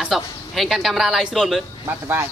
អាសុកហែងកាន់កាមេរ៉ាឡាយស្រួលមើលបាទសបាយ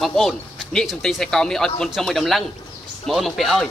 បងប្អូននេះខ្ញុំទិញខ្សែកមាសឲ្យប្រពន្ធខ្ញុំមួយដំឡឹងមកអូនមកពាក់ឲ្យ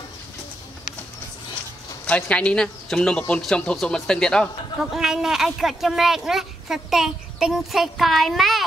ហើយថ្ងៃនេះណាជំនុំប្រពន្ធខ្ញុំធប់សុំមកស្ទឹងទៀតអោះពុកថ្ងៃនេះអីក៏ចម្លែកណាស់សតេទិញសេកយម៉ែ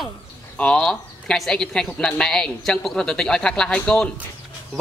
អូថ្ងៃស្អែកជាថ្ងៃគ្រប់ណាត់ម៉ែឯងអញ្ចឹងពុករត់ទៅទិញឲ្យខ្លះខ្លះឲ្យកូន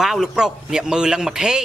វ៉ាវលោកប្រុសអ្នកមើលឡើងមកខេ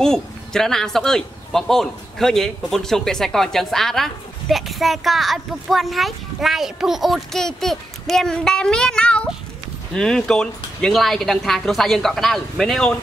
អ៊ូច្រើនណាស់អាសុកអើយបងប្អូនឃើញទេប្រពន្ធខ្ញុំពាក់ខ្សែកអញ្ចឹងស្អាតណា ពាក់ខ្សែកឲ្យប្រពន្ធឲ្យឡាយពងអ៊ូតជីទៀតវាមិនដែលមានអោហឹមកូនយើងឡាយគេដឹងថាគ្រួសារយើងកក់ក្ដៅមែនទេអូន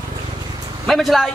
មិនមកឆ្លើយ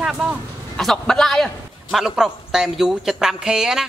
ចាបងអាសុកបិទឡាយហ៎បាទលោកប្រុសតែមយូ 75k ណា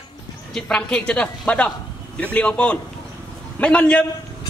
ជិត 5k ចិត្តហ៎បិទដល់ជម្រាបលាបងប្អូនមិនមិនញឹម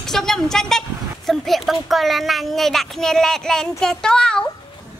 ខ្ញុំខ្ញុំមិនចាញ់ទេសម្ភារបង្គោលណាញ់ញ៉ៃដាក់គ្នាឡែតលែនចេះទៅអោ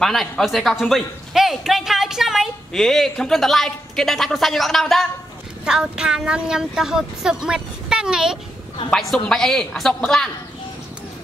បានហើយឲ្យខ្សែកខ្ញុំវិញហេក្រែងថាឲ្យខ្ញុំអីអេខ្ញុំគ្រាន់តែឡាយគេដឹងថាគ្រួសារយើងកក់ក្ដៅតើ ទៅអូថានំខ្ញុំទៅហូបស៊ុបមិត្តស្ទឹងអីបាច់សុំបាច់អីអាសុកបឹកឡាន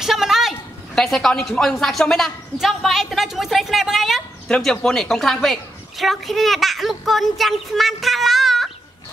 ខ្ញុំមិនអើយតែខ្សែកនេះខ្ញុំឲ្យគ្រួសារខ្ញុំមែនណាអញ្ចឹងបងឯងទៅនៅជាមួយស្រីស្នេហ៍បងឯងហ៎ត្រឹមជាប្រពន្ធនេះកុំខ្លាំងពេកឆ្លោះគ្នាដាក់មុខកូនចាំងស្មានថាឡ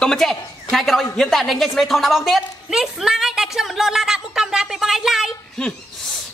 កុំមកចេះថ្ងៃក្រោយហ៊ានតែដេញញ៉ៃសម្លេងថងណាបងទៀតនេះស្មាងឯងដែលខ្ញុំមិនលោតឡាដាក់មុខកាមេរ៉ាពេលបងឯងឡាយហឹម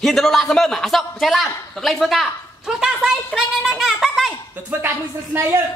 ហ៊ានទៅលោឡាសមើមអាសុកចេះឡានទៅកន្លែងធ្វើការធ្វើការស្អីក្រែងឯងណាថ្ងៃអាទិត្យទេទៅធ្វើការជាមួយស្រីស្នេហ៍យើង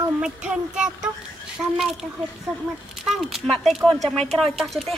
អូមិនធន់ចេះទុ កសម័យទៅហូបស៊ុបមិត្តស្ទឹងម៉ាក់ទេកូនចាំថ្ងៃក្រោយតោះជួយទេ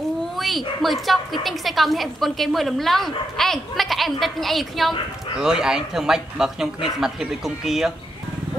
អូយមើលចុកគេទិញខ្សែកមាសឲ្យប្រពន្ធគេមួយលំឡឹងអេមិនក៏អែមិនដិតទិញអីឲ្យខ្ញុំអើយឯងធ្វើម៉េចបើខ្ញុំគ្មានសមត្ថភាពដូចគុំគី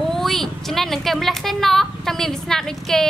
អូយចំណេះនឹងគេម្លេះទេណោះតែមានវាសនាដូចគេ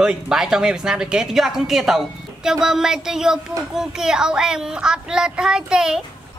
អើយបាយចង់មានវាសនាដូចគេទៅយកអាគុំគីទៅចាំបើមិនទៅយកពូគូគីអូអេមអត់លិតហើយទេ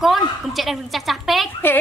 កូនកុំចេះដឹងរឿងចាស់ចាស់ពេកហេ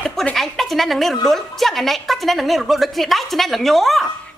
ថៃទៅពុតនឹងឯងតែចំណេះនឹងនេះរំដួលចឹងអានេះក៏ចំណេះនឹងនេះរំដួលដូចគ្នាដែរចំណេះនឹងញ័រ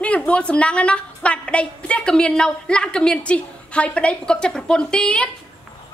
នេះរំដួលសំណាងណាស់ណោះបាត់ប្តីផ្ទះក៏មាននៅឡានក៏មានជីហើយប្តីប្រកបចិត្តប្រពន្ធទៀត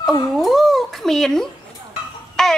អូគ្មានអេ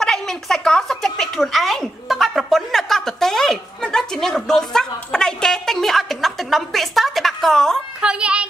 ប្តីមានខ្សែកសុកចិត្តពាក្យខ្លួនឯងទុកឲ្យប្រពន្ធនៅកោះទទេមិនដូចជានាងរំដួលសោះប្តីគេតែងមានឲ្យទាំងដប់ទាំងដុំពាក្យស្ទើរតែបាក់កឃើញឯង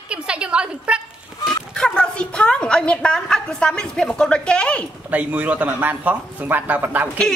ឲ្យមានបានឲ្យគ្រួសារមានសុភមង្គលដូចគេប្តីមួយរត់តែមិនបានផងសង្វាត់ដៅបដៅគីគី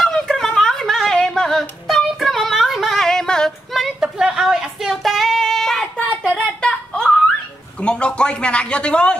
តង់ក្រមុំឲ្យម៉ែមើលតង់ក្រមុំឲ្យម៉ែមើលមិនទៅភ្លើឲ្យអាសៀវទេតាតាតារ៉ាតាអូយកុំមកដល់កុយគ្មានណាយកទៅវើយ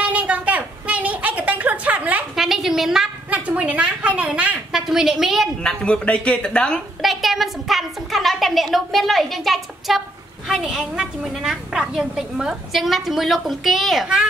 ណែនាងកងកែវថ្ងៃនេះអីក៏តែងខ្លួនឆាប់ម្លេះថ្ងៃនេះយើងមានណាត់ណាត់ជាមួយអ្នកណាហើយនៅណាណាត់ជាមួយអ្នកមានណាត់ជាមួយប្តីគេទៅដឹងប្តីគេមិនសំខាន់សំខាន់ឲ្យតែម្នាក់នោះមានលុយយើងចាយឆឹបឆឹប ហើយនាងឯងណាត់ជាមួយអ្នកណាប្រាប់យើងតិចមើលយើងណាត់ជាមួយលោកកុងគាហា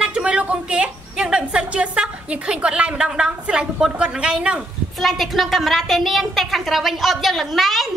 ណាត់ជាមួយលោកអង្គាយើងដូចមិនសូវជឿសោះយើងឃើញគាត់ឡាយម្ដងម្ដងឆ្លៃប្រពន្ធគាត់ថ្ងៃហ្នឹងស្លាញ់តែក្នុងកាមេរ៉ាទេនាងតែខាងក្រៅវិញអបយើងឡើងណែន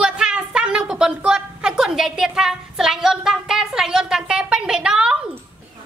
គាត់ថាសាំនឹងប្រពន្ធគាត់ហើយគាត់និយាយទៀតថាស្លាញ់អូនកងកែស្លាញ់អូនកងកែពេញបេះដូង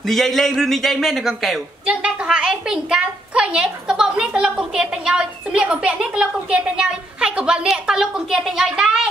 និយាយលេងឬនិយាយមែននៅកងកែវយើងដែរក៏ហៅអេពីអង្កលឃើញទេកបោបនេះក៏លោកកុងគាតែញឲ្យសម្លៀកបំពាក់នេះក៏លោកកុងគាតែញឲ្យហើយកវលនេះក៏លោកកុងគាតែញឲ្យដែរ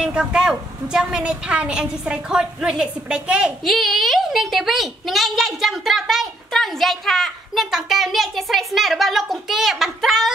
នាងកងកែវអញ្ចឹងមានន័យថានាងឯងជាស្រីខូចលួចលាកស៊ីប្តីគេយីនាងទេវីនាងឯងនិយាយចាំមិនត្រូវទេត្រូវនិយាយថានាងកង្កែវនេះជាស្រីស្នេហ៍របស់លោកកុងគាបានត្រូវ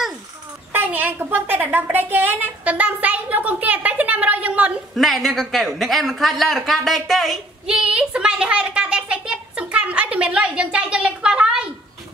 តែនាងឯងកំពុងតែដណ្ដំប្តីគេណាដណ្ដើមស្អីលោកកុងគាតែជាអ្នកមករយយើងមុនណែនាងកងកែវនាងអែមមិនខ្លាចឡើងរកាដេកទេយីសម័យនេះហើយរកាដេកស្អីទៀតសំខាន់ឲ្យតែមានលុយយើងចាយយើងលេងខ្វល់ហើយ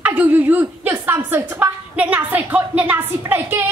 អាយូយូយូយើងស្ដាំសើច្បាស់អ្នកណាស្រីខូចអ្នកណាស៊ីប្តីគេ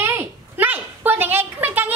ណៃពួកនាងឯងគ្មានការ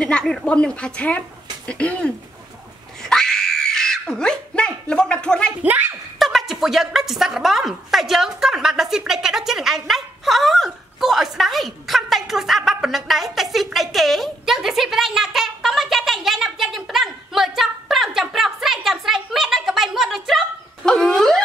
អ្នកណាដូចរបងនឹងផាឆាបអើយណែលំដាក់ខ្លួនហើយណាទៅបាច់ជាពួកយើងដូចជាសត្វរបំតែយើងក៏មិនបានដល់ស៊ីប្តីគេដូចជានឹងឯងដែរហូគួរឲ្យស្ដាយខំតែងខ្លួនស្អាតបាត់ប៉ុណ្ណឹងដែរតែស៊ីប្តីគេ យើងទៅស៊ីប្តីណាគេក៏មិនចេះតែនិយាយណាប្រយ័ត្នយើងប្តឹងមើលចោះប្រងចាំប្រោស្រីចាំស្រីមានដូចកបៃមួតដូចជ្រុក អើ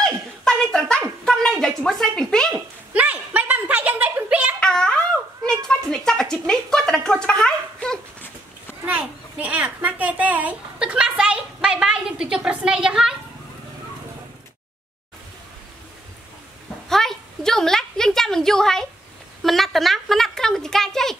យតែនេះត្រឹមតែកុំនៅនិយាយជាមួយស្រីពីងពីង ណៃមិនបានថាយើងដូចពីពី អោនេះខ្វាច់ជំនិចចាប់អាជីពនេះគាត់តែដឹងខ្លួនច្បាស់ហើយ ណែនាងឯងអត់ខ្មាស់គេទេអី ទៅខ្មាស់ស្អីបាយបាយយើងទៅជួបប្រស្នេហ៍យ៉ាងហើយហើយយូរម្លេះយើងចាំនឹងយូរហើយមិនណាត់ទៅណាមិនណាត់ក្នុងវិជ្ជាការចេះ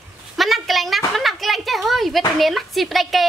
មិនណាត់កន្លែងណាមិនណាត់កន្លែងចេះហើយវេទនាណាស់ស៊ីប្តីគេ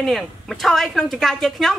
ណែនាងមកឈរអីក្នុងចង្ការជើខ្ញុំ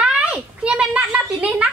ណៃខ្ញុំមិនណាត់នៅទីនេះណា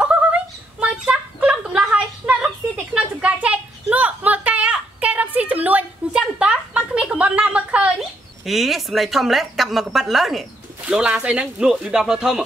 អូយមើលចាស់ក្លំកំឡោះហើយនៅរកស៊ីតែក្នុងចំការចេកនោះមើលកែកែរកស៊ីចំនួនអញ្ចឹងតើបានគ្មានកំមណាមើលឃើញហីសម្លេងធំម្លេះកាប់មកកប៉ាត់លើនេះលោឡាស្អីហ្នឹងលក់លឺដល់ផ្លូវធំហ៎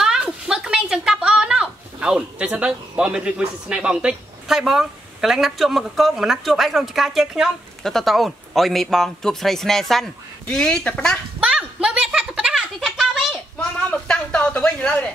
បងមើលក្មេងចង្កាប់អូនណោអូនចេញសិនទៅបងមានរឿងមួយស្នេហ៍បងបន្តិចថៃបងកន្លែងណាត់ជួបមកកកងមកណាត់ជួបឯងក្នុងចការជេរខ្ញុំតើតើតើអូនអុយមីបងជួបស្រីស្នេហ៍សិនយីតែផ្ដាស់បងមើលវាថាទៅផ្ដាស់ទីថាកោវិញ មកមកមកតាំងតទៅវិញឥឡូវនេះ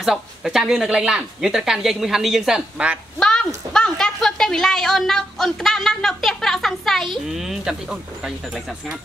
អាសុកទៅចាំយើងនៅកន្លែងឡានយើងត្រូវការនិយាយជាមួយហាន់នេះយើងសិនបាទបងបងការធ្វើផ្ទះវិល័យអូននៅអូនក្តៅណាស់នៅផ្ទះប្រក់សង្ស័យហឹមចាំតិចអូនតែយើងទៅកន្លែងស្ងាត់ស្ងាត់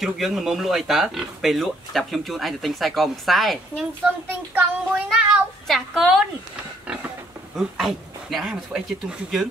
ជ្រូកយើងល្មមលក់អីតើពេលលក់ចាប់ខ្ញុំជូនឯងទៅទិញខ្សែកមួយខ្សែខ្ញុំសុំទិញកង់មួយណាអូចាស់កូនហឺឯងអ្នកណាមកធ្វើអីជាទុំជូកយើង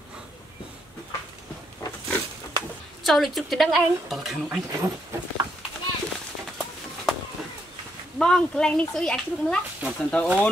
ចូលលុយជ្រុកទៅដឹងឯងតើខាងនោះឯងខាងនោះ បងកន្លែងនេះស្អុយអាចជ្រុកម្ល៉េះចាំសិនទៅអូន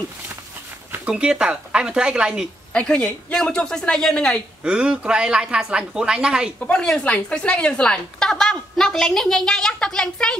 គុំគៀតើឯងមកធ្វើអីកន្លែងនេះឯងឃើញទេយើងមកជួបស្រីស្នេហ៍យើងហ្នឹងហើយហឺក្រែងឡាយថាស្រឡាញ់ប្រពន្ធឯងណាស់ហីប្រពន្ធយើងស្រឡាញ់ស្រីស្នេហ៍ក៏យើងស្រឡាញ់តោះបងនៅកន្លែងនេះញ៉ៃញ៉ៃអះទៅកន្លែងផ្សេង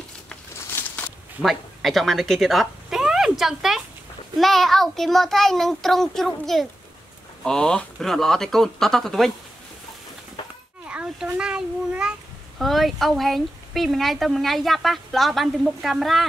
ម៉េចឯងចង់បានដូចគេទៀតអត់ទេអញ្ចឹងទេម៉ែអូគេមកថៃនឹងត្រង់ជ្រុកយើងអូរឿងអត់ល្អទេកូនតោះតោះទៅវិញម៉ែអូទៅណាយវូនឡែហើយអូហេងពីមួយថ្ងៃទៅមួយថ្ងៃយ៉ាប់ហ่ะល្អបានពីមុខកាមេរ៉ា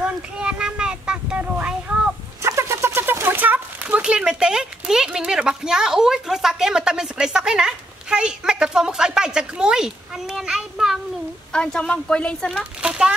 កូនឃ្លានណាម៉ែតោះទៅរួអីហូបឆាប់ឆាប់ឆាប់ឆាប់ឆាប់ឆាប់មួយឆាប់មួយឃ្លានមែនទេនេះមីងមានរបស់ផ្ញើអូយគ្រួសារគេមកតែមានសេចក្តីសុខឯណាហើយមិនក៏ធ្វើមុខស្អុយបែកចឹងក្មួយអត់មានអីបងមីងអើចាំមកអង្គុយលេងសិនណាតាតា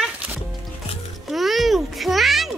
ហឹមឆ្ងាញ់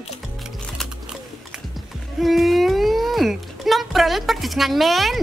ហឹមនំព្រិលពិតជាឆ្ងាញ់មែន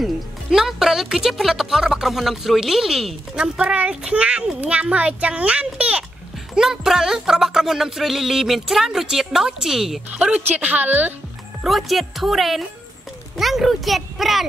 នំព្រិលគឺជាផលិតផលរបស់ក្រុមហ៊ុននំស្រួយលីលីនំព្រិលឆ្ងាញ់ ញ៉ាំហើយចង់ញ៉ាំទៀតនំព្រិលរបស់ក្រុមហ៊ុននំស្រួយលីលីមានច្រើនរសជាតិដូចជារសជាតិហឹលរសជាតិធូរ៉េននិងរសជាតិព្រិល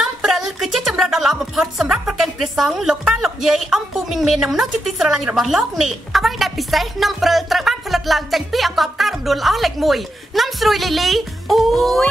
នំព្រិលគឺជាជម្រើសដ៏ល្អបំផុតសម្រាប់ប្រកេនព្រះសង្ឃលោកតាលោកយាយអំពូមីងមាននិងមនុស្សជាទីស្រឡាញ់របស់លោកនេះអ្វីដែលពិសេសនំព្រិលត្រូវបានផលិតឡើងចេញពីអង្ករផ្ការរំដួលល្អលេខ1នំស្រួយលីលីអូ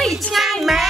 យឆ្ងាញ់ម៉ែ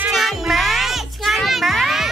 ឆ្ងាញ់ម៉ែឆ្ងាញ់ម៉ែ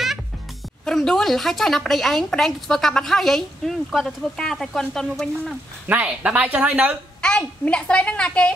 រំដួលហើយចៃណាប្តីឯងប្តីឯងទៅធ្វើការបាត់ហើយអីហឹមគាត់ទៅធ្វើការតែគាត់មិនតន់មកវិញហ្នឹងណាណែដល់បាយចិត្តហើយនៅអេម្នាក់ស្រីហ្នឹងណាគេ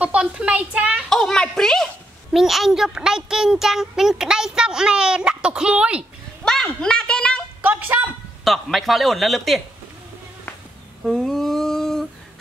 ប្រពន្ធថ្មីចាអូ my ព្រីមីងឯងយកប្តីគេអញ្ចឹងមានក្តីសុខមែនដាក់ទៅក្មួយបងណាគេហ្នឹងកូនខ្ញុំតោះមិនខ្វល់ទេអូននៅលើផ្ទះអឺ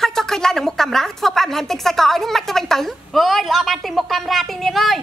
ហើយចុះឃើញឡើងនឹងមុខកាមេរ៉ាធ្វើបែបលហែមទិញខ្សែកឲ្យនោះមិនទៅវិញទៅអើយល្អបានទីមុខកាមេរ៉ាទីនាងអើយ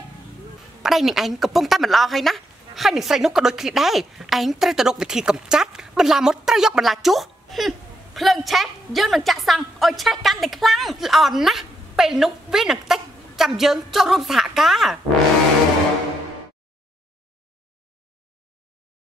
ប្តីនឹងឯងកំពុងតែមិនល្អហើយណា ហើយនឹងស្រីនោះក៏ដូចគ្នាដែរឯងត្រូវទៅរកវិធីកំចាត់បន្លាមុតត្រូវយកបន្លាជុះភ្លើងឆេះយើងនឹងចាក់សង់ឲ្យឆេះកាន់តែខ្លាំងល្អណាស់ពេលនោះវានឹងតិចចាំយើងចូលរួមសហការ